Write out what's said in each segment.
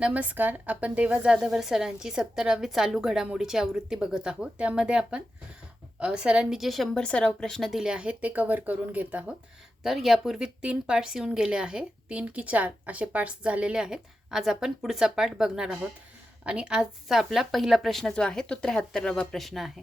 नमस्कार आपण देवा जाधवर सरांची सत्तरावी चालू घडामोडीची आवृत्ती बघत आहोत. त्यामध्ये आपण सरांनी जे शंभर सराव प्रश्न दिले आहेत ते कव्हर करून घेत आहोत. तर यापूर्वी तीन पार्ट्स येऊन गेले आहे. तीन की चार असे पार्ट्स झालेले आहेत. आज आपण पुढचा पार्ट बघणार आहोत. आणि आजचा आपला पहिला प्रश्न जो आहे तो त्र्याहत्तरावा प्रश्न आहे.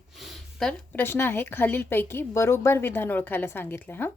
तर प्रश्न आहे खालीलपैकी बरोबर विधान ओळखायला सांगितलं हां?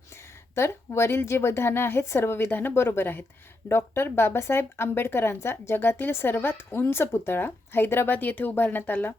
तर वरील जे विधानं आहेत सर्व विधानं बरोबर आहेत. डॉक्टर बाबासाहेब आंबेडकरांचा जगातील सर्वात उंच पुतळा हैदराबाद येथे उभारण्यात आला.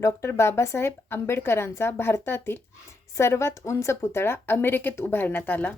डॉक्टर बाबासाहेब आंबेडकरांचा भारतातील सर्वात उंच पुतळा अमेरिकेत उभारण्यात आला.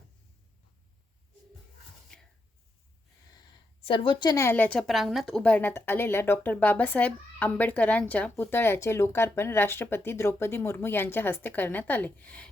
सर्वोच्च न्यायालयाच्या प्रांगणात उभारण्यात आलेल्या डॉक्टर बाबासाहेब आंबेडकरांच्या पुतळ्याचे लोकार्पण राष्ट्रपती द्रौपदी मुर्मू यांच्या हस्ते करण्यात आले.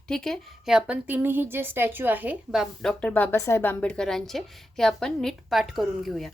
ठीक आहे? हे आपण तिन्ही जे स्टॅच्यू आहे बाब डॉक्टर बाबासाहेब आंबेडकरांचे हे आपण नीट पाठ करून घेऊया.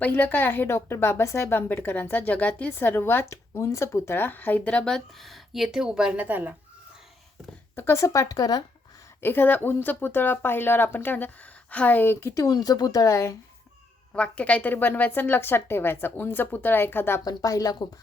पहिलं काय आहे? डॉक्टर बाबासाहेब आंबेडकरांचा जगातील सर्वात उंच पुतळा हैदराबाद येथे उभारण्यात आला. तर कसं पाठ करा? एखादा उंच पुतळा पाहिल्यावर आपण काय म्हणतो हाय किती उंच पुतळा आहे. वाक्य काहीतरी बनवायचं आणि लक्षात ठेवायचं. उंच पुतळा एखादा आपण पाहिला खूप.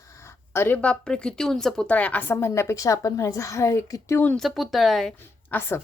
अरे बापरे किती उंच पुतळा आहे. असं म्हणण्यापेक्षा आपण म्हणायचं हाय किती उंच पुतळा आहे. असं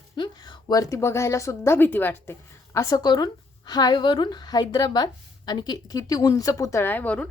वरती बघायला सुद्धा भीती वाटते. असं करून हायवरून हैदराबाद आणि कि किती उंच पुतळा आहे वरून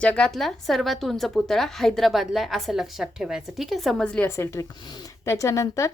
जगातला सर्वात उंच पुतळा हैदराबादला आहे असं लक्षात ठेवायचं. ठीक आहे? समजली असेल ट्रिक त्याच्यानंतर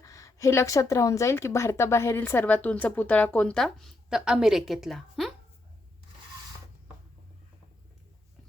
हे लक्षात राहून जाईल की भारताबाहेरील सर्वात उंच पुतळा कोणता? तर अमेरिकेतला हं?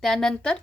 त्यानंतर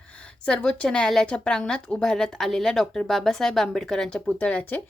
सर्वोच्च न्यायालयाच्या प्रांगणात उभारण्यात आलेल्या डॉक्टर बाबासाहेब आंबेडकरांच्या पुतळ्याचे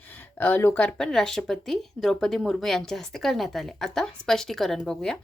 लोकार्पण राष्ट्रपती द्रौपदी मुर्मू यांच्या हस्ते करण्यात आले. आता स्पष्टीकरण बघूया.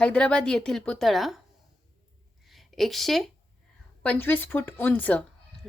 हैदराबाद येथील पुतळा एकशे पंचवीस फूट उंच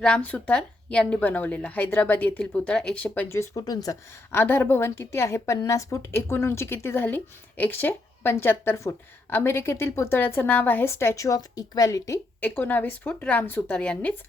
रामसुतार यांनी बनवलेला. हैदराबाद येथील पुतळा एकशे पंचवीस फूट उंच. आधार भवन किती आहे? पन्नास फूट. एकूण उंची किती झाली? एकशे पंच्याहत्तर फूट. अमेरिकेतील पुतळ्याचं नाव आहे स्टॅच्यू ऑफ इक्वॅलिटी. एकोणावीस फूट रामसुतार यांनीच.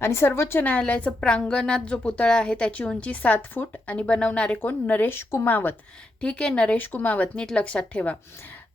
आणि सर्वोच्च न्यायालयाचं प्रांगणात जो पुतळा आहे त्याची उंची सात फूट आणि बनवणारे कोण? नरेश कुमावत. ठीक आहे नरेश कुमावत नीट लक्षात ठेवा.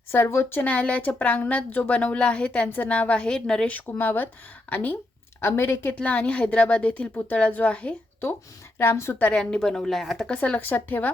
सर्वोच्च न्यायालयाच्या प्रांगणात जो बनवला आहे त्यांचं नाव आहे नरेश कुमावत आणि अमेरिकेतला आणि हैदराबाद येथील पुतळा जो आहे तो रामसुतार यांनी बनवला आहे. आता कसं लक्षात ठेवा?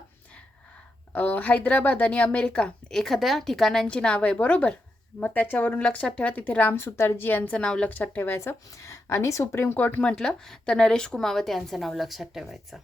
हैदराबाद आणि अमेरिका एखाद्या ठिकाणांची नाव आहे बरोबर? मग त्याच्यावरून लक्षात ठेवा तिथे राम सुतारजी यांचं नाव लक्षात ठेवायचं आणि सुप्रीम कोर्ट म्हटलं तर नरेश कुमावत यांचं नाव लक्षात ठेवायचं.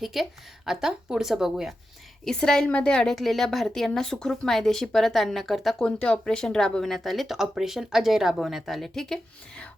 ठीक आहे? आता पुढचं बघूया. इस्रायलमध्ये अडकलेल्या भारतीयांना सुखरूप मायदेशी परत आणण्याकरता कोणते ऑपरेशन राबवण्यात आले? तर ऑपरेशन अजय राबवण्यात आले. ठीक आहे?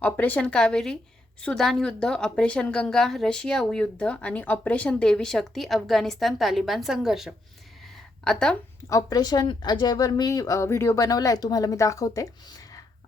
ऑपरेशन कावेरी सुदान युद्ध ऑपरेशन गंगा रशिया युद्ध आणि ऑपरेशन देवी शक्ती अफगाणिस्तान तालिबान संघर्ष. आता ऑपरेशन अजयवर मी व्हिडिओ बनवला आहे तुम्हाला मी दाखवते.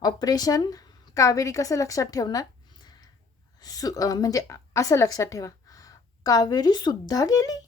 ऑपरेशन कावेरी कसं लक्षात ठेवणार? सु म्हणजे असं लक्षात ठेवा. कावेरी सुद्धा गेली?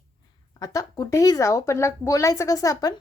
आता कुठेही जाओ पण ल बोलायचं कसं आपण?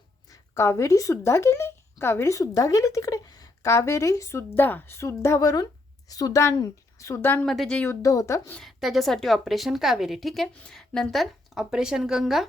कावेरी सुद्धा गेली? कावेरी सुद्धा गेली तिकडे? कावेरी सुद्धा सुद्धावरून सुदान सुदानमध्ये जे युद्ध होतं त्याच्यासाठी ऑपरेशन कावेरी ठीक आहे? नंतर ऑपरेशन गंगा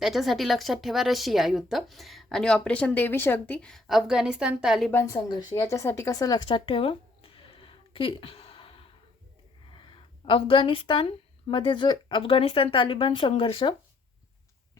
त्याच्यासाठी लक्षात ठेवा रशिया युद्ध आणि ऑपरेशन देवी शक्ती अफगाणिस्तान तालिबान संघर्ष याच्यासाठी कसं लक्षात ठेवा? की अफगाणिस्तानमध्ये जो अफगाणिस्तान तालिबान संघर्ष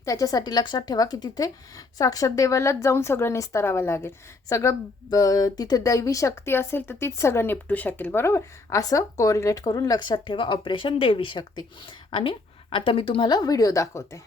त्याच्यासाठी लक्षात ठेवा की तिथे साक्षात देवालाच जाऊन सगळं निस्तारावं लागेल. सगळं तिथे दैवी शक्ती असेल तर तीच सगळं निपटू शकेल बरोबर? असं कोरिलेट करून लक्षात ठेवा ऑपरेशन देवी शक्ती. आणि आता मी तुम्हाला व्हिडिओ दाखवते.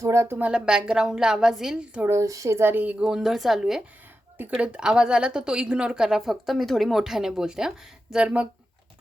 थोडा तुम्हाला बॅकग्राऊंडला आवाज येईल थोडं शेजारी गोंधळ चालू आहे. तिकडे आवाज आला तर तो इग्नोर करा फक्त मी थोडी मोठ्याने बोलते जर मग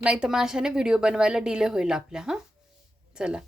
नाही तर मग अशाने व्हिडिओ बनवायला डिले होईल आपल्या हां. चला.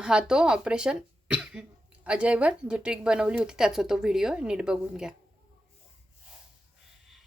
हा तो ऑपरेशन अजयवर जी ट्रिक बनवली होती त्याचा तो व्हिडिओ नीट बघून घ्या.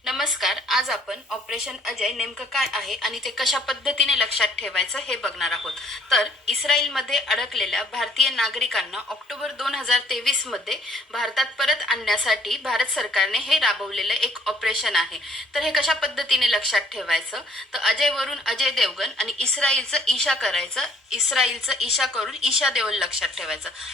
नमस्कार आज आपण ऑपरेशन अजय नेमकं काय आहे आणि ते कशा पद्धतीने लक्षात ठेवायचं हे बघणार आहोत. तर इस्रायलमध्ये अडकलेल्या भारतीय नागरिकांना ऑक्टोबर दोन हजार तेवीसमध्ये भारतात परत आणण्यासाठी भारत सरकारने हे राबवलेलं एक ऑपरेशन आहे. तर हे कशा पद्धतीने लक्षात ठेवायचं? तर अजयवरून अजय देवगण आणि इस्रायलचं ईशा करायचं. इस्रायलचं ईशा करून ईशा देओल लक्षात ठेवायचं.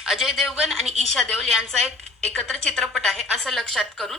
अजय देवगण आणि ईशा देओल यांचा एक एकत्र चित्रपट आहे असं लक्षात करून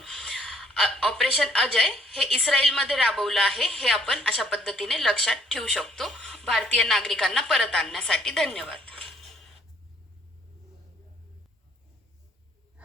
ऑपरेशन अजय हे इस्रायलमध्ये राबवलं आहे हे आपण अशा पद्धतीने लक्षात ठेवू शकतो. भारतीय नागरिकांना परत आणण्यासाठी धन्यवाद.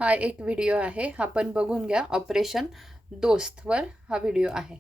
हा एक व्हिडिओ आहे. आपण बघून घ्या. ऑपरेशन दोस्तवर हा व्हिडिओ आहे.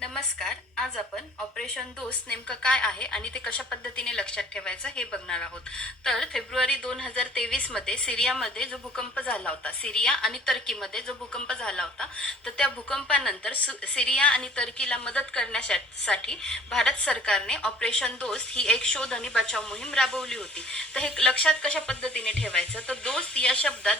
नमस्कार. आज आपण ऑपरेशन दोष नेमकं काय आहे आणि ते कशा पद्धतीने लक्षात ठेवायचं हे बघणार आहोत. तर फेब्रुवारी दोन हजार तेवीसमध्ये सिरियामध्ये जो भूकंप झाला होता सिरिया आणि टर्कीमध्ये जो भूकंप झाला होता तर त्या भूकंपानंतर सु- सिरिया आणि टर्कीला मदत करण्यासाठी भारत सरकारने ऑपरेशन दोस्त ही एक शोध आणि बचाव मोहीम राबवली होती. तर हे लक्षात कशा पद्धतीने ठेवायचं? तर दोस्त या शब्दात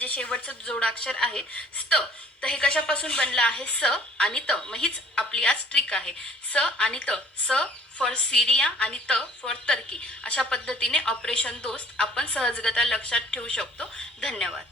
जे शेवटचं जोडाक्षर आहे स्त तर हे कशापासून बनलं आहे? स आणि त मग हीच आपली आज ट्रिक आहे. स आणि त स फॉर सिरिया आणि त फॉर टर्की अशा पद्धतीने ऑपरेशन दोस्त आपण सहजगता लक्षात ठेवू शकतो. धन्यवाद.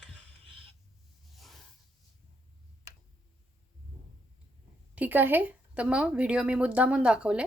ठीक आहे. तर मग व्हिडिओ मी मुद्दामून दाखवले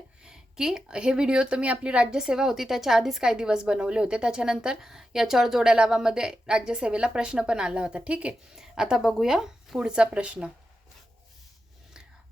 की हे व्हिडिओ तुम्ही आपली राज्यसेवा होती त्याच्या आधीच काही दिवस बनवले होते. त्याच्यानंतर याच्यावर जोड्या लावामध्ये राज्यसेवेला प्रश्न पण आला होता. ठीक आहे. आता बघूया पुढचा प्रश्न.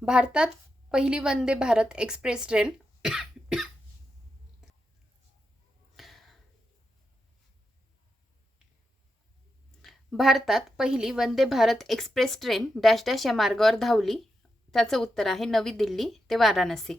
भारतात पहिली वंदे भारत एक्सप्रेस ट्रेन. भारतात पहिली Vande Bharat express train dash dash या मार्गावर धावली. त्याचं उत्तर आहे नवी दिल्ली ते वाराणसी.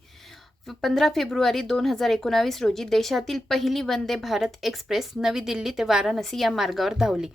पंधरा फेब्रुवारी दोन हजार एकोणावीस रोजी देशातील पहिली वंदे भारत एक्सप्रेस नवी दिल्ली ते वाराणसी या मार्गावर धावली.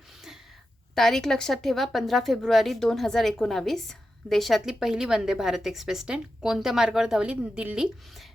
तारीख लक्षात ठेवा पंधरा फेब्रुवारी दोन हजार एकोणावीस. देशातली पहिली वंदे भारत एक्सप्रेस ट्रेन कोणत्या मार्गावर धावली? दिल्ली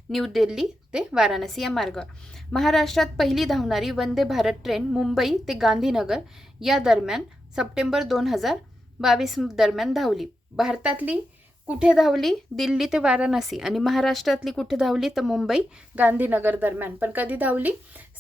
न्यू दिल्ली ते वाराणसी या मार्गावर. महाराष्ट्रात पहिली धावणारी वंदे भारत ट्रेन मुंबई ते गांधीनगर या दरम्यान सप्टेंबर दोन हजार बावीस दरम्यान धावली. भारतातली कुठे धावली? दिल्ली ते वाराणसी आणि महाराष्ट्रातली कुठे धावली? तर मुंबई गांधीनगर दरम्यान. पण कधी धावली?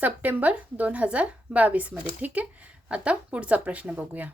सप्टेंबर दोन हजार बावीसमध्ये ठीक आहे? आता पुढचा प्रश्न बघूया.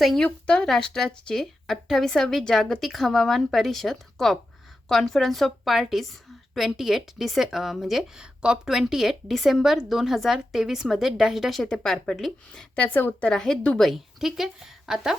संयुक्त राष्ट्राचे अठ्ठावीसावी जागतिक हवामान परिषद COP conference of parties twenty eight डिसे म्हणजे कॉप ट्वेंटी एट डिसेंबर दोन हजार तेवीसमध्ये डॅश डॅश येथे पार पडली. त्याचं उत्तर आहे दुबई. ठीक आहे? आता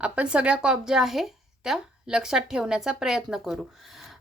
आपण सगळ्या कॉप ज्या आहे त्या लक्षात ठेवण्याचा प्रयत्न करू.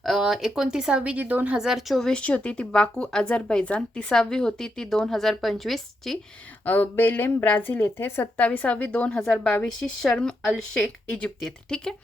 एकोणतीसावी जी दोन हजार चोवीसची होती ती बाकू अझरबैजान तिसावी होती ती दोन हजार पंचवीसची बेलेम ब्राझील येथे सत्तावीसावी दोन हजार बावीसची शर्म अल शेख इजिप्त येथे ठीक आहे?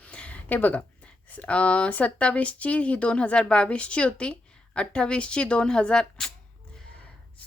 हे बघा सत्तावीसची ही दोन हजार बावीसची होती अठ्ठावीसची दोन हजार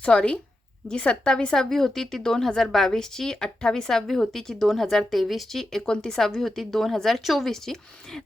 सॉरी जी सत्तावीसावी होती ती दोन हजार बावीसची अठ्ठावीसावी होती जी दोन हजार तेवीसची एकोणतीसावी होती दोन हजार चोवीसची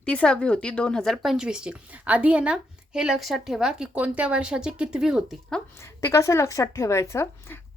तिसावी होती दोन हजार पंचवीसची. आधी आहे ना हे लक्षात ठेवा की कोणत्या वर्षाची कितवी होती हां? ते कसं लक्षात ठेवायचं?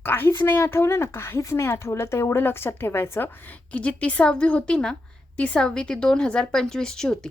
काहीच नाही आठवलं ना काहीच नाही आठवलं तर एवढं लक्षात ठेवायचं की जी तिसावी होती ना तिसावी ती दोन हजार पंचवीसची होती.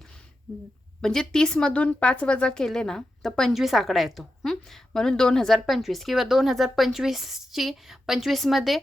म्हणजे तीसमधून पाच वजा केले ना तर पंचवीस आकडा येतो. म्हणून दोन हजार पंचवीस. किंवा दोन हजार पंचवीसची पंचवीसमध्ये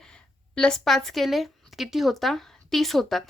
प्लस पाच केले किती होता? तीस होतात.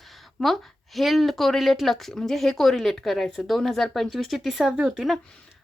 मग हे कोरिलेट लक्ष म्हणजे हे कोरिलेट करायचं. दोन हजार पंचवीसची तिसावी होती ना.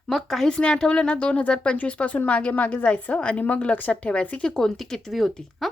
मग काहीच नाही आठवलं ना दोन हजार पंचवीसपासून मागे मागे जायचं आणि मग लक्षात ठेवायची की कोणती कितवी होती. हां?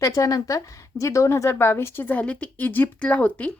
त्याच्यानंतर जी दोन हजार बावीसची झाली ती इजिप्तला होती.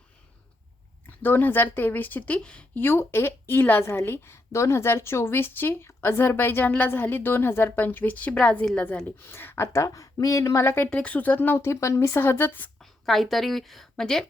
दोन हजार तेवीसची ती यू ए ईला झाली. दोन हजार चोवीसची अझरबैजानला झाली. दोन हजार पंचवीसची ब्राझीलला झाली. आता मी मला काही ट्रिक सुचत नव्हती पण मी सहजच काहीतरी म्हणजे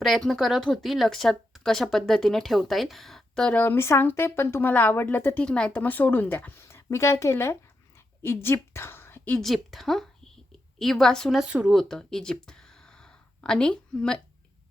प्रयत्न करत होती लक्षात कशा पद्धतीने ठेवता येईल. तर मी सांगते पण तुम्हाला आवडलं तर ठीक नाही तर मग सोडून द्या. मी काय केलं आहे इजिप्त इजिप्त हां? इवासूनच सुरू होतं इजिप्त. आणि मग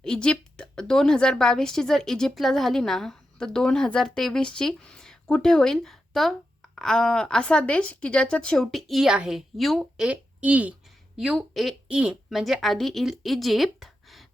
इजिप्त दोन हजार बावीसची जर इजिप्तला झाली ना तर दोन हजार तेवीसची कुठे होईल? तर असा देश की ज्याच्यात शेवटी ई आहे. U A E. U A E म्हणजे आधी इल इजिप्त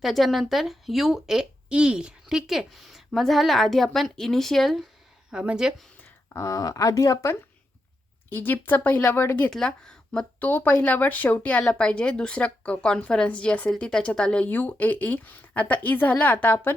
त्याच्यानंतर यू ए ई. ठीक आहे? मग झालं आधी आपण इनिशियल म्हणजे आधी आपण इजिप्तचा पहिला वर्ड घेतला. मग तो पहिला वर्ड शेवटी आला पाहिजे. दुसऱ्या क कॉन्फरन्स जी असेल ती त्याच्यात आलं यू ए ई आता ई झालं आता आपण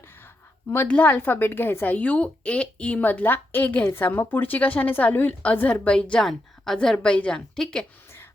मधला अल्फाबेट घ्यायचा. यू ए ई मधला ए घ्यायचा. मग पुढची कशाने चालू होईल? अझरबैजान अझरबैजान ठीक आहे?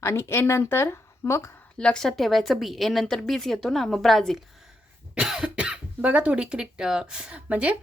आणि ए नंतर मग लक्षात ठेवायचं बी ए नंतर बीच येतो ना मग ब्राझील. बघा थोडी क्रिट म्हणजे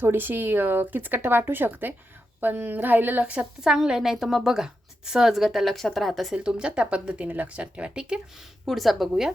थोडीशी किचकट वाटू शकते. पण राहिलं लक्षात तर चांगलं आहे नाही तर मग बघा. सहजगत्या लक्षात राहत असेल तुमच्या त्या पद्धतीने लक्षात ठेवा ठीक आहे? पुढचा बघूया.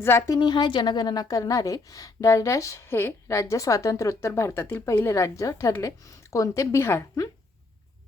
जातीनिहाय जनगणना करणारे डॅश डॅश हे राज्य स्वातंत्र्योत्तर भारतातील पहिले राज्य ठरले. कोणते? बिहार.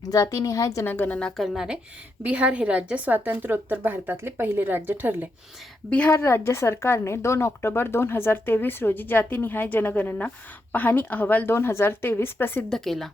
जातीनिहाय जनगणना करणारे बिहार हे राज्य स्वातंत्र्योत्तर भारतातले पहिले राज्य ठरले. बिहार राज्य सरकारने दोन ऑक्टोबर दोन हजार तेवीस रोजी जातीनिहाय जनगणना पाहणी अहवाल दोन हजार तेवीस प्रसिद्ध केला.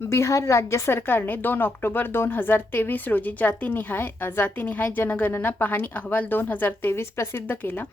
बिहार राज्य सरकारने दोन ऑक्टोबर दोन हजार तेवीस रोजी जातीनिहाय जातीनिहाय जनगणना पाहणी अहवाल दोन हजार तेवीस प्रसिद्ध केला.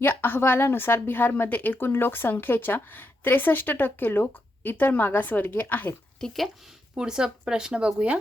या अहवालानुसार बिहारमध्ये एकूण लोकसंख्येच्या त्रेसष्ट टक्के लोक इतर मागासवर्गीय आहेत. ठीक आहे? पुढचा प्रश्न बघूया.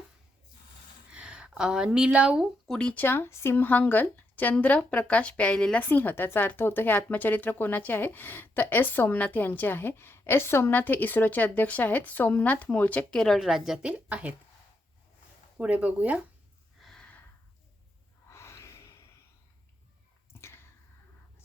नीलाऊ निलाऊ कुडीच्या चंद्र प्रकाश प्यायलेला सिंह त्याचा अर्थ होतो हे आत्मचरित्र कोणाचे आहे? तर एस. सोमनाथ यांचे आहे. एस. सोमनाथ हे इस्रोचे अध्यक्ष आहेत. सोमनाथ मूळचे केरळ राज्यातील आहेत. पुढे बघूया.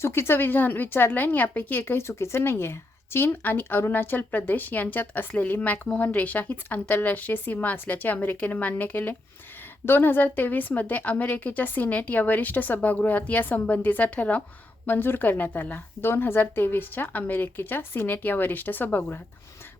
चुकीचं विधान विचारलंय आणि यापैकी एकही चुकीचं नाही आहे चीन आणि अरुणाचल प्रदेश यांच्यात असलेली मॅकमोहन रेषा हीच आंतरराष्ट्रीय सीमा असल्याचे अमेरिकेने मान्य केले. दोन हजार तेवीसमध्ये अमेरिकेच्या सिनेट या वरिष्ठ सभागृहात या संबंधीचा ठराव मंजूर करण्यात आला. दोन हजार तेवीसच्या अमेरिकेच्या सिनेट या वरिष्ठ सभागृहात.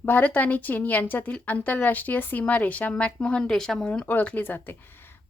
भारत आणि चीन यांच्यातील आंतरराष्ट्रीय सीमारेषा मॅकमोहन रेषा म्हणून ओळखली जाते.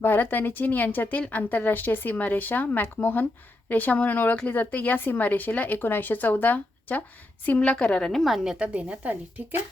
भारत आणि चीन यांच्यातील आंतरराष्ट्रीय सीमारेषा मॅकमोहन रेषा म्हणून ओळखली जाते. या सीमारेषेला एकोणीसशे चौदाच्या सिमला कराराने मान्यता देण्यात आली. ठीक आहे?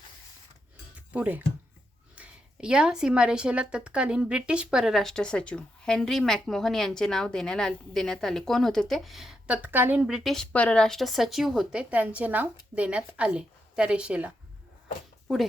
पुढे. या सीमारेषेला तत्कालीन ब्रिटिश परराष्ट्र सचिव हेनरी मॅकमोहन यांचे नाव देण्याला देण्यात आले. कोण होते ते? तत्कालीन ब्रिटिश परराष्ट्र सचिव होते. त्यांचे नाव देण्यात आले त्या रेषेला. पुढे.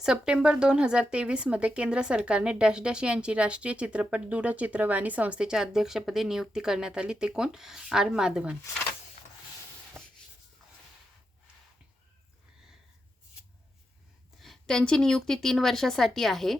सप्टेंबर दोन हजार तेवीसमध्ये केंद्र सरकारने डॅश डॅश यांची राष्ट्रीय चित्रपट दूरचित्रवाणी संस्थेच्या अध्यक्षपदी नियुक्ती करण्यात आली. ते कोण? आर. माधवन. त्यांची नियुक्ती तीन वर्षासाठी आहे.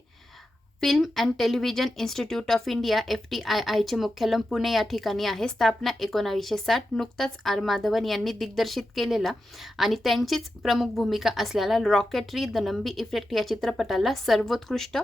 Film and television institute of India F T I आयचे मुख्यालय पुणे या ठिकाणी आहे. स्थापना एकोणावीसशे साठ नुकताच आर माधवन यांनी दिग्दर्शित केलेला आणि त्यांचीच प्रमुख भूमिका असलेला रॉकेटरी द नंबी इफेक्ट या चित्रपटाला सर्वोत्कृष्ट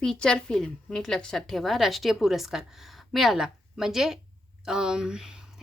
फीचर फिल्म नीट लक्षात ठेवा राष्ट्रीय पुरस्कार मिळाला. म्हणजे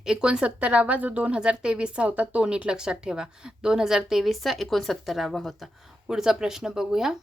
एकोणसत्तरावा जो दोन हजार तेवीसचा होता तो नीट लक्षात ठेवा. दोन हजार तेवीसचा एकोणसत्तरावा होता. पुढचा प्रश्न बघूया.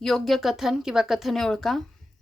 योग्य कथन किंवा कथने ओळखा.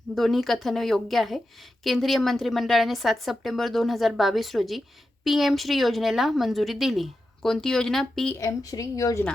दोन्ही कथने योग्य आहे. केंद्रीय मंत्रिमंडळाने सात सप्टेंबर दोन हजार बावीस रोजी पी एम श्री योजनेला मंजुरी दिली. कोणती योजना? पी एम श्री योजना.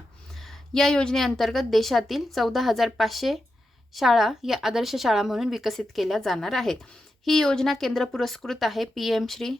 या योजनेअंतर्गत देशातील चौदा हजार पाचशे शाळा या आदर्श शाळा म्हणून विकसित केल्या जाणार आहेत. ही योजना केंद्र पुरस्कृत आहे. पी एम श्री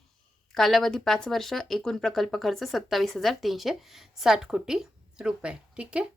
कालावधी पाच वर्ष एकूण प्रकल्प खर्च सत्तावीस हजार तीनशे साठ कोटी रुपये. ठीक आहे?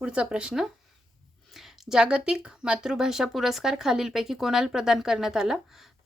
पुढचा प्रश्न. जागतिक मातृभाषा पुरस्कार खालीलपैकी कोणाला प्रदान करण्यात आला?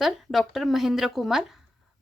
तर डॉक्टर महेंद्र कुमार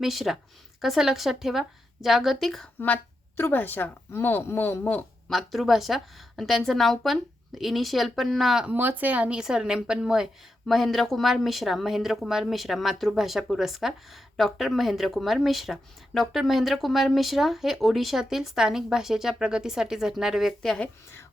मिश्रा. कसं लक्षात ठेवा? जागतिक मातृभाषा म म म मातृभाषा. आणि त्यांचं नाव पण इनिशियल पण ना मच आहे आणि सरनेम पण म आहे. महेंद्रकुमार मिश्रा महेंद्रकुमार मिश्रा मातृभाषा पुरस्कार डॉक्टर महेंद्रकुमार मिश्रा. डॉक्टर महेंद्रकुमार मिश्रा हे ओडिशातील स्थानिक भाषेच्या प्रगतीसाठी झटणारे व्यक्ती आहे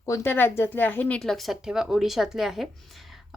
कोणत्या राज्यातले आहे नीट लक्षात ठेवा ओडिशातले आहे.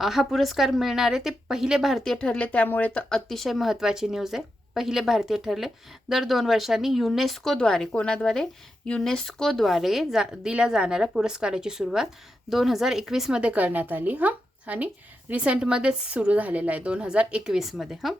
हा पुरस्कार मिळणारे ते पहिले भारतीय ठरले त्यामुळे तर अतिशय महत्त्वाची न्यूज आहे. पहिले भारतीय ठरले. दर दोन वर्षांनी युनेस्कोद्वारे कोणाद्वारे? युनेस्कोद्वारे जा दिल्या जाणाऱ्या पुरस्काराची सुरुवात दोन हजार एकवीसमध्ये करण्यात आली हां? आणि रिसेंटमध्येच सुरू झालेला आहे दोन हजार एकवीसमध्ये हां?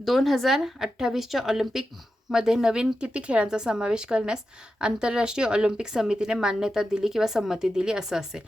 दोन हजार अठ्ठावीसच्या ऑलिम्पिकमध्ये नवीन किती खेळांचा समावेश करण्यास आंतरराष्ट्रीय ऑलिम्पिक समितीने मान्यता दिली किंवा संमती दिली असं असेल.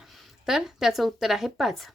तर त्याचं उत्तर आहे पाच.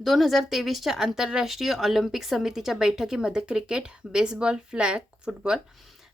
दोन हजार तेवीसच्या आंतरराष्ट्रीय ऑलिम्पिक समितीच्या बैठकीमध्ये cricket baseball flag football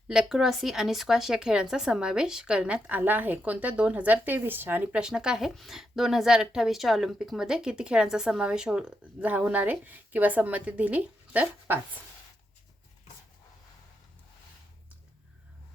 lacrosse आणि स्क्वॅश या खेळांचा समावेश करण्यात आला आहे. कोणत्या दोन हजार तेवीसच्या आणि प्रश्न काय आहे? दोन हजार अठ्ठावीसच्या ऑलिम्पिकमध्ये किती खेळांचा समावेश हो होणार आहे? किंवा संमती दिली तर पाच.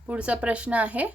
पुढचा प्रश्न आहे.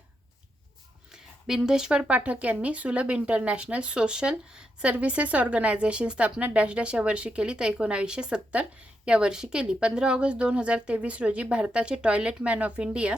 बिंदेश्वर पाठक यांनी Sulabh international social services organisation स्थापना डॅश डॅश या वर्षी केली तर एकोणावीसशे सत्तर या वर्षी केली. पंधरा ऑगस्ट दोन हजार तेवीस रोजी भारताचे toilet man of India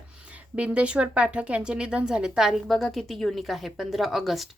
Bindeshwar Pathak यांचे निधन झाले. तारीख बघा किती युनिक आहे. पंधरा ऑगस्ट.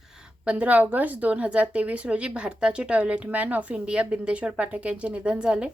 पंधरा ऑगस्ट दोन हजार तेवीस रोजी भारताचे toilet man of India Bindeshwar Pathak यांचे निधन झाले.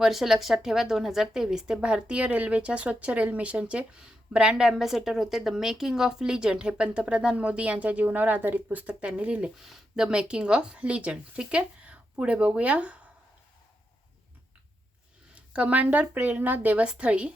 वर्ष लक्षात ठेवा दोन हजार तेवीस ते भारतीय रेल्वेच्या स्वच्छ रेल मिशनचे ब्रँड अँबॅसेडर होते. द मेकिंग ऑफ लिजंड हे पंतप्रधान मोदी यांच्या जीवनावर आधारित पुस्तक त्यांनी लिहिले. The making of legend. ठीक आहे? पुढे बघूया. कमांडर प्रेरणा देवस्थळी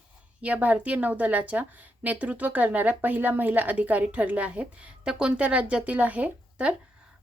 या भारतीय नौदलाच्या नेतृत्व करणाऱ्या पहिल्या महिला अधिकारी ठरल्या आहेत. त्या कोणत्या राज्यातील आहे? तर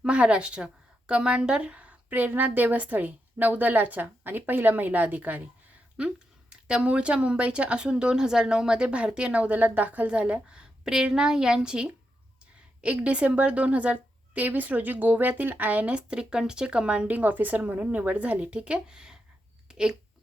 महाराष्ट्र. कमांडर प्रेरणा देवस्थळी नौदलाच्या आणि पहिल्या महिला अधिकारी. त्या मूळच्या मुंबईच्या असून दोन हजार नऊमध्ये भारतीय नौदलात दाखल झाल्या. प्रेरणा यांची एक डिसेंबर दोन हजार तेवीस रोजी गोव्यातील आय एन एस त्रिकंठचे कमांडिंग ऑफिसर म्हणून निवड झाली. ठीक आहे?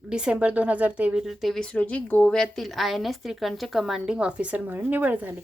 डिसेंबर दोन हजार तेवीस तेवीस रोजी गोव्यातील आय एन एस त्रिकंडचे कमांडिंग ऑफिसर म्हणून निवड झाली.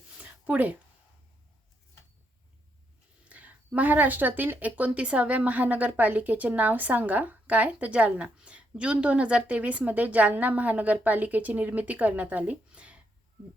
पुढे. महाराष्ट्रातील एकोणतीसाव्या महानगरपालिकेचे नाव सांगा. काय? तर जालना. जून दोन हजार तेवीसमध्ये जालना महानगरपालिकेची निर्मिती करण्यात आली.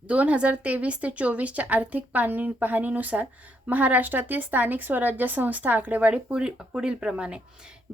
दोन हजार तेवीस ते चोवीसच्या आर्थिक पाणी पाहणीनुसार महाराष्ट्रातील स्थानिक स्वराज्य संस्था आकडेवारी पुढील पुढीलप्रमाणे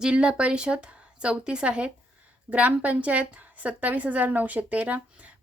जिल्हा परिषद चौतीस आहेत. ग्रामपंचायत सत्तावीस हजार नऊशे तेरा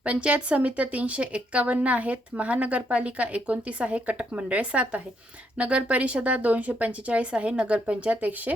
पंचायत समित्या तीनशे एक्कावन्न आहेत महानगरपालिका एकोणतीस आहे कटक मंडळ सात आहे. नगर परिषदा दोनशे पंचेचाळीस आहे नगरपंचायत एकशे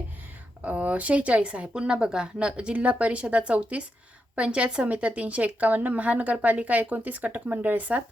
शेहेचाळीस आहे. पुन्हा बघा न जिल्हा परिषदा चौतीस पंचायत समित्या तीनशे एक्कावन्न महानगरपालिका एकोणतीस कटक मंडळे सात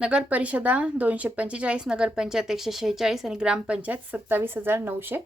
नगर परिषदा दोनशे पंचेचाळीस नगरपंचायत एकशे शेहेचाळीस आणि ग्रामपंचायत सत्तावीस हजार नऊशे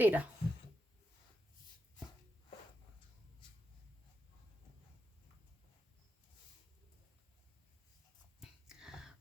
तेरा.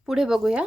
पुढे बघूया.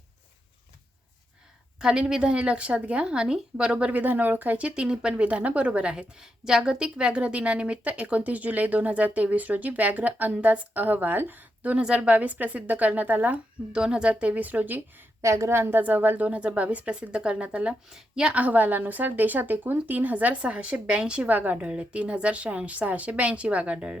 खालील विधाने लक्षात घ्या आणि बरोबर विधानं ओळखायची तिन्ही पण विधानं बरोबर आहेत. जागतिक व्याघ्र दिनानिमित्त एकोणतीस जुलै दोन हजार तेवीस रोजी व्याघ्र अंदाज अहवाल दोन हजार बावीस प्रसिद्ध करण्यात आला. दोन हजार तेवीस रोजी व्याघ्र अंदाज अहवाल दोन हजार बावीस प्रसिद्ध करण्यात आला. या अहवालानुसार देशात एकूण तीन हजार सहाशे ब्याऐंशी वाघ आढळले. तीन हजार शहाऐंशी सहाशे ब्याऐंशी वाघ आढळले.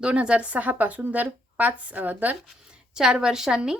दोन हजार सहापासून दर पाच दर चार वर्षांनी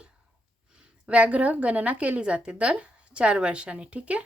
व्याघ्र गणना केली जाते. दर चार वर्षांनी ठीक आहे?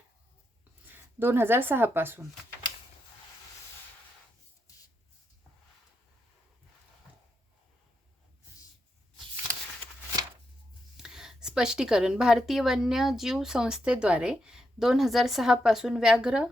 दोन हजार सहापासून स्पष्टीकरण. भारतीय वन्यजीव संस्थेद्वारे दोन हजार सहापासून व्याघ्र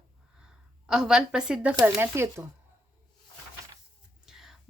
अहवाल प्रसिद्ध करण्यात येतो.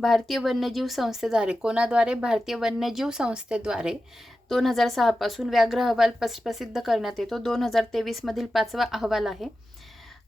भारतीय वन्यजीव संस्थेद्वारे कोणाद्वारे? भारतीय वन्यजीव संस्थेद्वारे दोन हजार सहापासून व्याघ्र अहवाल पस प्रसिद्ध करण्यात येतो. दोन हजार तेवीसमधील पाचवा अहवाल आहे.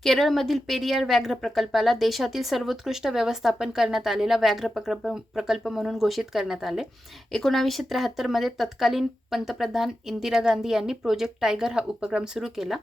केरळमधील पेरियार व्याघ्र प्रकल्पाला देशातील सर्वोत्कृष्ट व्यवस्थापन करण्यात आलेला व्याघ्र प्रकल्प प्रकल्प म्हणून घोषित करण्यात आले. एकोणावीसशे त्र्याहत्तरमध्ये तत्कालीन पंतप्रधान इंदिरा गांधी यांनी प्रोजेक्ट टायगर हा उपक्रम सुरू केला.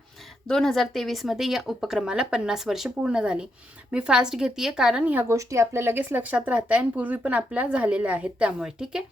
दोन हजार तेवीसमध्ये या उपक्रमाला पन्नास वर्ष पूर्ण झाली. मी फास्ट घेते कारण ह्या गोष्टी आपल्या लगेच लक्षात राहत आहे आणि पूर्वी पण आपल्या झालेल्या आहेत त्यामुळे ठीक आहे?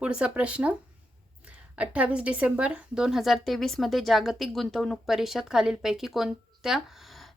पुढचा प्रश्न. अठ्ठावीस डिसेंबर दोन हजार तेवीसमध्ये जागतिक गुंतवणूक परिषद खालीलपैकी कोणत्या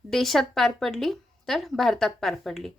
देशात पार पडली तर भारतात पार पडली.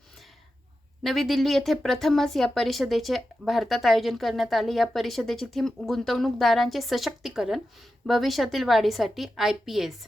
नवी दिल्ली येथे प्रथमच या परिषदेचे भारतात आयोजन करण्यात आले. या परिषदेची थीम गुंतवणूकदारांचे सशक्तीकरण भविष्यातील वाढीसाठी आय पी एस.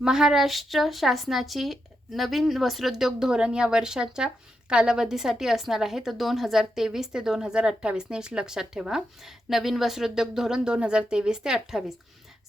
महाराष्ट्र शासनाची नवीन वस्त्रोद्योग धोरण या वर्षाच्या कालावधीसाठी असणार आहे. तर दोन हजार तेवीस ते दोन हजार अठ्ठावीस नेक्स्ट लक्षात ठेवा. नवीन वस्त्रोद्योग धोरण दोन हजार तेवीस ते अठ्ठावीस.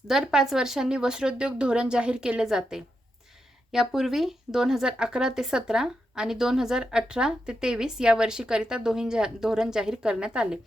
दर पाच वर्षांनी वस्त्रोद्योग धोरण जाहीर केले जाते. यापूर्वी दोन हजार अकरा ते सतरा आणि दोन हजार अठरा ते तेवीस या वर्षीकरिता दोहीन जा धोरण जाहीर करण्यात आले.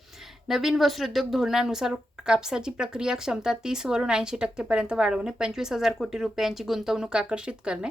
नवीन वस्त्रोद्योग धोरणानुसार कापसाची प्रक्रिया क्षमता तीसवरून ऐंशी टक्केपर्यंत वाढवणे पंचवीस हजार कोटी रुपयांची गुंतवणूक आकर्षित करणे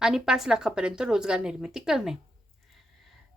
आणि पाच लाखापर्यंत रोजगार निर्मिती करणे.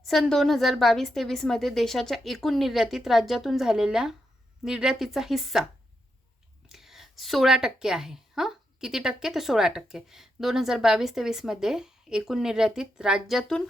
सन दोन हजार बावीस तेवीसमध्ये देशाच्या एकूण निर्यातीत राज्यातून झालेल्या निर्यातीचा हिस्सा सोळा टक्के आहे. हां? किती टक्के? तर सोळा टक्के. दोन हजार बावीस तेवीसमध्ये एकूण निर्यातीत राज्यातून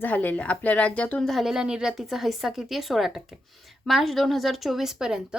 झालेल्या आपल्या राज्यातून झालेल्या निर्यातीचा हिस्सा किती आहे? सोळा टक्के. मार्च दोन हजार चोवीसपर्यंत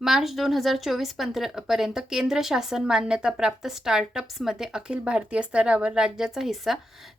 मार्च दोन हजार चोवीस पंत्र पर्यंत केंद्र शासन मान्यताप्राप्त स्टार्टअप्समध्ये अखिल भारतीय स्तरावर राज्याचा हिस्सा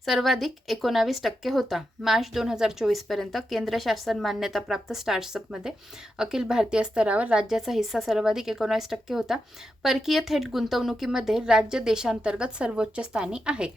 सर्वाधिक एकोणावीस टक्के होता. मार्च दोन हजार चोवीसपर्यंत केंद्र शासन मान्यताप्राप्त स्टार्टअपमध्ये अखिल भारतीय स्तरावर राज्याचा हिस्सा सर्वाधिक एकोणावीस टक्के होता. परकीय थेट गुंतवणुकीमध्ये राज्य देशांतर्गत सर्वोच्च स्थानी आहे.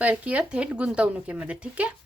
परकीय थेट गुंतवणुकीमध्ये ठीक आहे?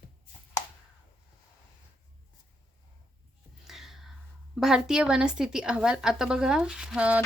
भारतीय वनस्थिती अहवाल. आता बघा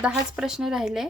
दहाच प्रश्न राहिले.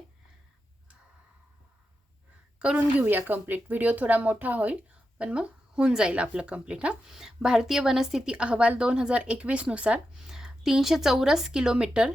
करून घेऊया कंप्लीट व्हिडिओ थोडा मोठा होईल पण मग होऊन जाईल आपलं कंप्लीट हां. भारतीय वनस्थिती अहवाल दोन हजार एकवीसनुसार तीनशे चौरस किलोमीटर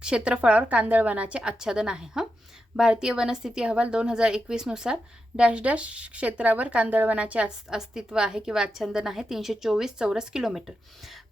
क्षेत्रफळावर कांदळवनाचे आच्छादन आहे हां. भारतीय वनस्थिती अहवाल दोन हजार एकवीसनुसार डॅश डॅश क्षेत्रावर कांदळवनाचे अस्तित्व आहे किंवा आच्छादन आहे तीनशे चोवीस चौरस किलोमीटर.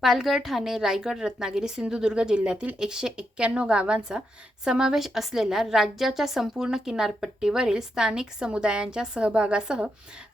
पालघर ठाणे रायगड रत्नागिरी सिंधुदुर्ग जिल्ह्यातील एकशे एक्क्याण्णव गावांचा समावेश असलेल्या राज्याच्या संपूर्ण किनारपट्टीवरील स्थानिक समुदायांच्या सहभागासह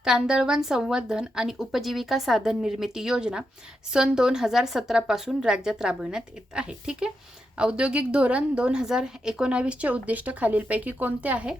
कांदळवन संवर्धन आणि उपजीविका साधन निर्मिती योजना सन दोन हजार सतरापासून राज्यात राबविण्यात येत आहे. ठीक आहे? औद्योगिक धोरण दोन हजार एकोणावीसचे उद्दिष्ट खालीलपैकी कोणते आहे?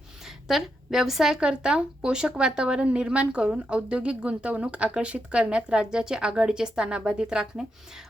तर व्यवसायाकरता पोषक वातावरण निर्माण करून औद्योगिक गुंतवणूक आकर्षित करण्यात राज्याचे आघाडीचे स्थान अबाधित राखणे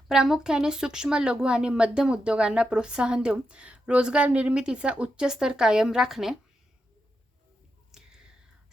प्रामुख्याने सूक्ष्म लघु आणि मध्यम उद्योगांना प्रोत्साहन देऊन रोजगार निर्मितीचा उच्च स्तर कायम राखणे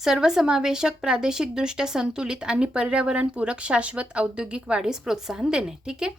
सर्वसमावेशक प्रादेशिकदृष्ट्या संतुलित आणि पर्यावरणपूरक शाश्वत औद्योगिक वाढीस प्रोत्साहन देणे. ठीक आहे?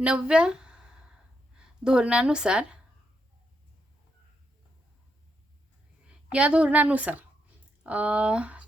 नवव्या धोरणानुसार या धोरणानुसार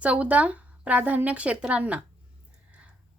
चौदा प्राधान्य क्षेत्रांना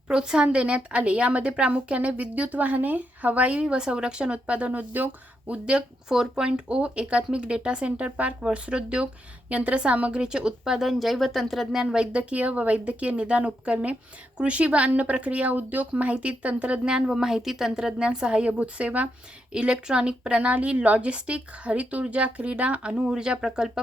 प्रोत्साहन देण्यात आले. यामध्ये प्रामुख्याने विद्युत वाहने हवाई व संरक्षण उत्पादन उद्योग उद्योग फोर पॉईंट ओ एकात्मिक डेटा सेंटर पार्क वस्त्रोद्योग यंत्रसामग्रीचे उत्पादन जैव तंत्रज्ञान वैद्यकीय व वैद्यकीय निदान उपकरणे कृषी व अन्न प्रक्रिया उद्योग माहिती तंत्रज्ञान व माहिती तंत्रज्ञान सहाय्यभूत सेवा इलेक्ट्रॉनिक प्रणाली लॉजिस्टिक हरित ऊर्जा क्रीडा अणुऊर्जा प्रकल्प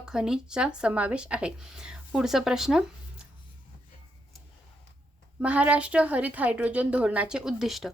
खनिजचा समावेश आहे. पुढचा प्रश्न. महाराष्ट्र हरित हायड्रोजन धोरणाचे उद्दिष्ट.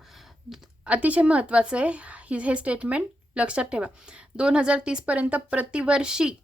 अतिशय महत्त्वाचं आहे. हे स्टेटमेंट लक्षात ठेवा. दोन हजार तीसपर्यंत प्रतिवर्षी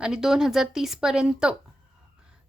आणि दोन हजार तीसपर्यंत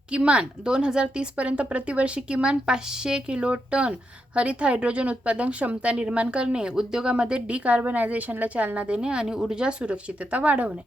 किमान दोन हजार तीसपर्यंत प्रतिवर्षी किमान पाचशे किलो टन हरित हायड्रोजन उत्पादन क्षमता निर्माण करणे उद्योगामध्ये डिकार्बनायझेशनला चालना देणे आणि ऊर्जा सुरक्षितता वाढवणे.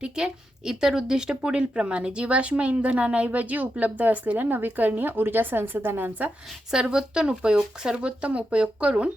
ठीक आहे? इतर उद्दिष्ट पुढीलप्रमाणे जीवाश्म इंधनांऐवजी उपलब्ध असलेल्या नवीकरणीय ऊर्जा संसाधनांचा सर्वोत्तम उपयोग सर्वोत्तम उपयोग करून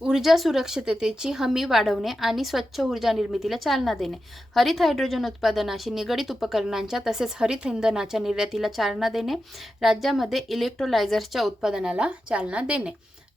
ऊर्जा सुरक्षिततेची हमी वाढवणे आणि स्वच्छ ऊर्जा निर्मितीला चालना देणे. हरित हायड्रोजन उत्पादनाशी निगडित उपकरणांच्या तसेच हरित इंधनाच्या निर्यातीला चालना देणे. राज्यामध्ये इलेक्ट्रोलायझर्सच्या उत्पादनाला चालना देणे.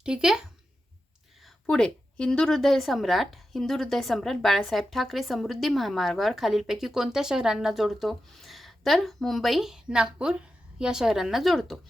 ठीक आहे? पुढे. हिंदू हृदय सम्राट हिंदू हृदय सम्राट बाळासाहेब ठाकरे समृद्धी महामार्गावर खालीलपैकी कोणत्या शहरांना जोडतो? तर मुंबई नागपूर या शहरांना जोडतो.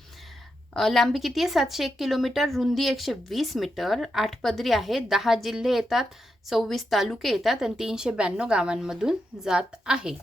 लांबी किती आहे? सातशे एक किलोमीटर रुंदी एकशे वीस मीटर आठ पदरी आहे दहा जिल्हे येतात सव्वीस तालुके येतात आणि तीनशे ब्याण्णव गावांमधून जात आहे.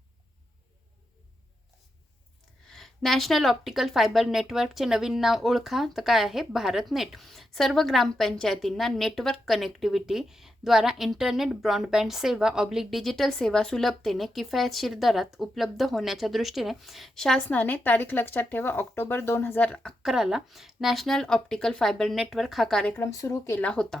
नॅशनल ऑप्टिकल फायबर नेटवर्कचे नवीन नाव ओळखा तर काय आहे? भारत नेट सर्व ग्रामपंचायतींना नेटवर्क कनेक्टिव्हिटी द्वारा इंटरनेट ब्रॉडबँड सेवा ऑब्लिक डिजिटल सेवा सुलभतेने किफायतशीर दरात उपलब्ध होण्याच्या दृष्टीने शासनाने तारीख लक्षात ठेवा ऑक्टोबर दोन हजार अकराला नॅशनल ऑप्टिकल फायबर नेटवर्क हा कार्यक्रम सुरू केला होता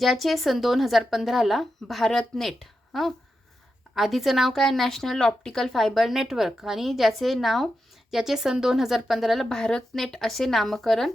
ज्याचे सन दोन हजार पंधराला भारत नेट हां? आधीचं नाव काय? National optical fibre network. आणि ज्याचे नाव याचे सन दोन हजार पंधराला भारत नेट असे नामकरण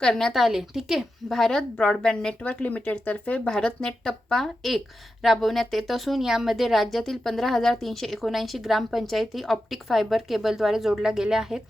करण्यात आले. ठीक आहे? भारत ब्रॉडबँड नेटवर्क लिमिटेडतर्फे भारतनेट टप्पा एक राबवण्यात येत असून यामध्ये राज्यातील पंधरा हजार तीनशे एकोणऐंशी ग्रामपंचायती ऑप्टिक फायबर केबलद्वारे जोडल्या गेल्या आहेत.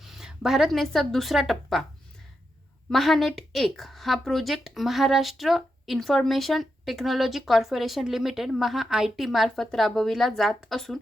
भारतनेटचा दुसरा टप्पा महानेट एक. हा project Maharashtra information technology corporation limited Maha I T मार्फत राबविला जात असून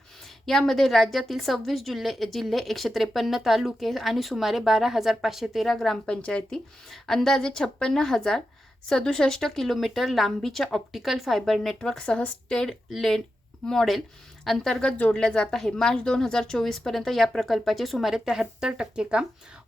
यामध्ये राज्यातील सव्वीस जिल्हे जिल्हे एकशे त्रेपन्न तालुके आणि सुमारे बारा हजार पाचशे तेरा ग्रामपंचायती अंदाजे छप्पन्न हजार सदुसष्ट किलोमीटर लांबीच्या ऑप्टिकल फायबर नेटवर्कसह स्टेड लेन मॉडेल अंतर्गत जोडल्या जात आहे. मार्च दोन हजार चोवीसपर्यंत या प्रकल्पाचे सुमारे त्र्याहत्तर टक्के काम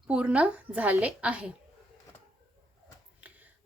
पूर्ण झाले आहे.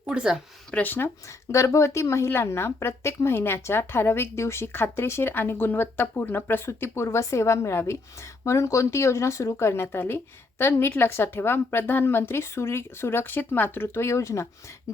पुढचा प्रश्न. गर्भवती महिलांना प्रत्येक महिन्याच्या ठराविक दिवशी खात्रीशीर आणि गुणवत्तापूर्ण प्रसूतीपूर्व सेवा मिळावी म्हणून कोणती योजना सुरू करण्यात आली? तर नीट लक्षात ठेवा प्रधानमंत्री सुरी सुरक्षित मातृत्व योजना.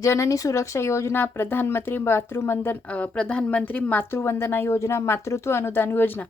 जननी सुरक्षा योजना प्रधानमंत्री मातृवंदन प्रधानमंत्री मातृवंदना योजना मातृत्व अनुदान योजना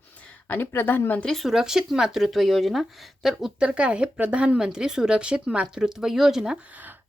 आणि प्रधानमंत्री सुरक्षित मातृत्व योजना. तर उत्तर काय आहे? प्रधानमंत्री सुरक्षित मातृत्व योजना.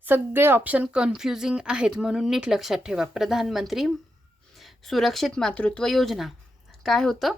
सगळे ऑप्शन कन्फ्युजिंग आहेत म्हणून नीट लक्षात ठेवा. प्रधानमंत्री सुरक्षित मातृत्व योजना. काय होतं?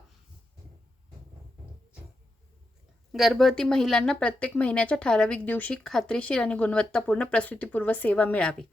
गर्भवती महिलांना प्रत्येक महिन्याच्या ठराविक दिवशी खात्रीशीर आणि गुणवत्तापूर्ण प्रसूतीपूर्व सेवा मिळावी.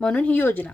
म्हणून ही योजना.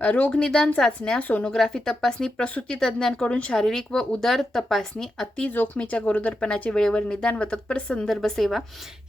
रोगनिदान चाचण्या सोनोग्राफी तपासणी प्रसूती तज्ज्ञांकडून शारीरिक व उदर तपासणी अति जोखमीच्या गरोदरपणाचे वेळेवर निदान व तत्पर संदर्भ सेवा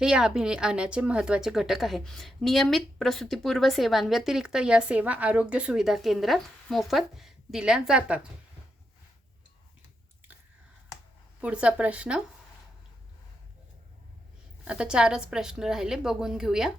हे या अभियानाचे महत्त्वाचे घटक आहे. नियमित प्रसूतीपूर्व सेवांव्यतिरिक्त या सेवा आरोग्य सुविधा केंद्रात मोफत दिल्या जातात. पुढचा प्रश्न. आता चारच प्रश्न राहिले बघून घेऊया.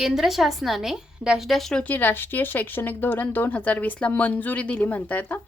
केंद्र शासनाने डॅश डॅश रोजी राष्ट्रीय शैक्षणिक धोरण दोन हजार वीसला मंजुरी दिली म्हणता येतं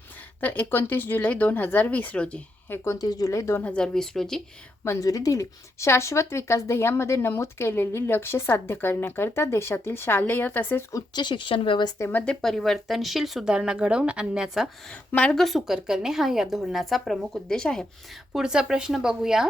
तर एकोणतीस जुलै दोन हजार वीस रोजी एकोणतीस जुलै दोन हजार वीस रोजी मंजुरी दिली. शाश्वत विकास ध्येयामध्ये नमूद केलेली लक्ष्य साध्य करण्याकरिता देशातील शालेय तसेच उच्च शिक्षण व्यवस्थेमध्ये परिवर्तनशील सुधारणा घडवून आणण्याचा मार्ग सुकर करणे हा या धोरणाचा प्रमुख उद्देश आहे. पुढचा प्रश्न बघूया.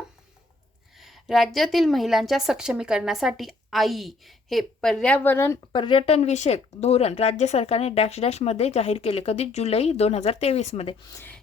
राज्यातील महिलांच्या सक्षमीकरणासाठी आई हे पर्यावरण पर्यटनविषयक धोरण राज्य सरकारने डॅश डॅशमध्ये जाहीर केले. कधी? जुलै दोन हजार तेवीसमध्ये.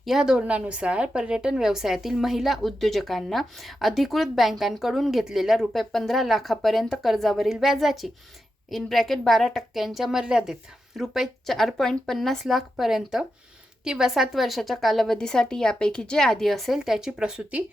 या धोरणानुसार पर्यटन व्यवसायातील महिला उद्योजकांना अधिकृत बँकांकडून घेतलेल्या रुपये पंधरा लाखापर्यंत कर्जावरील व्याजाची इन ब्रॅकेट बारा टक्क्यांच्या मर्यादेत रुपये चार पॉईंट पन्नास लाखपर्यंत किंवा सात वर्षाच्या कालावधीसाठी यापैकी जे आधी असेल त्याची प्रसूती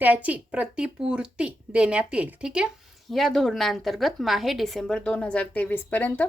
त्याची प्रतिपूर्ती देण्यात येईल. ठीक आहे? या धोरणांतर्गत माहे डिसेंबर दोन हजार तेवीसपर्यंत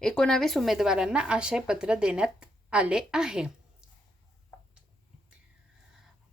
एकोणावीस उमेदवारांना आशयपत्र देण्यात आले आहे.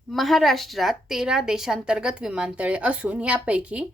महाराष्ट्रात तेरा देशांतर्गत विमानतळे असून यापैकी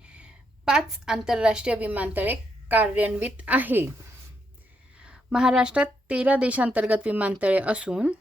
पाच आंतरराष्ट्रीय विमानतळे कार्यान्वित आहे. महाराष्ट्रात तेरा देशांतर्गत विमानतळे असून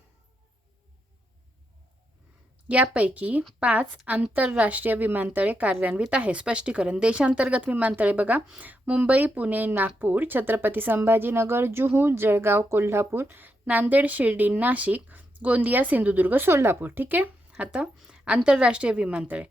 यापैकी पाच आंतरराष्ट्रीय विमानतळे कार्यान्वित आहे स्पष्टीकरण देशांतर्गत विमानतळे बघा. मुंबई पुणे नागपूर छत्रपती संभाजीनगर जुहू जळगाव कोल्हापूर नांदेड शिर्डी नाशिक गोंदिया सिंधुदुर्ग सोलापूर. ठीक आहे? आता आंतरराष्ट्रीय विमानतळे.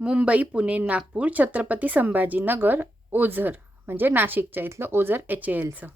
मुंबई पुणे नागपूर छत्रपती संभाजीनगर ओझर. म्हणजे नाशिकच्या इथलं ओझर एच ए एलचं.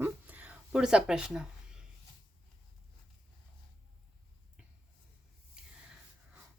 पुढचा प्रश्न.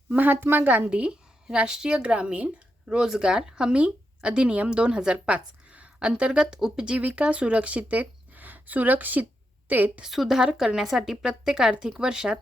महात्मा गांधी राष्ट्रीय ग्रामीण रोजगार हमी अधिनियम दोन हजार पाच अंतर्गत उपजीविका सुरक्षितेत सुरक्षिततेत सुधार करण्यासाठी प्रत्येक आर्थिक वर्षात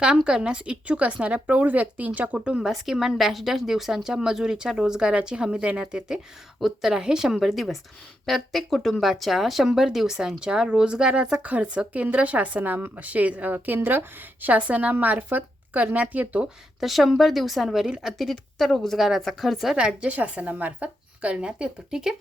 काम करण्यास इच्छुक असणाऱ्या प्रौढ व्यक्तींच्या कुटुंबास किमान डॅश डॅश दिवसांच्या मजुरीच्या रोजगाराची हमी देण्यात येते. उत्तर आहे शंभर दिवस. प्रत्येक कुटुंबाच्या शंभर दिवसांच्या रोजगाराचा खर्च केंद्र शासना शे केंद्र शासनामार्फत करण्यात येतो तर शंभर दिवसांवरील अतिरिक्त रोजगाराचा खर्च राज्य शासनामार्फत करण्यात येतो. ठीक आहे?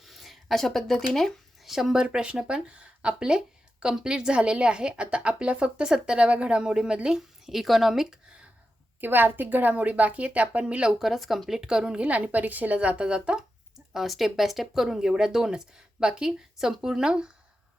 अशा पद्धतीने शंभर प्रश्न पण आपले कंप्लीट झालेले आहे. आता आपल्या फक्त सत्तराव्या घडामोडीमधली इकॉनॉमिक किंवा आर्थिक घडामोडी बाकी आहे त्या पण मी लवकरच कंप्लीट करून घेईल आणि परीक्षेला जाता जाता स्टेप बाय स्टेप करून घेऊ. एवढ्या दोनच. बाकी संपूर्ण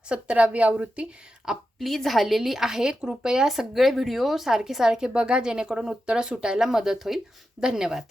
सत्तरावी आवृत्ती आपली झालेली आहे. कृपया सगळे व्हिडिओ सारखे सारखे बघा जेणेकरून उत्तरं सुटायला मदत होईल. धन्यवाद.